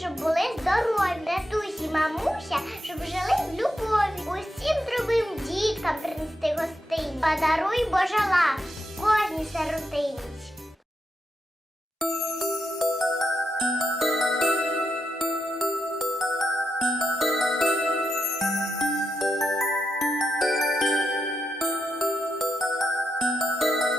щоб були здорові. Дедусі, мамуся, щоб жили в любові. Усім другим діткам принести гостинь. Подаруй Божа ласка кожній сиротинці.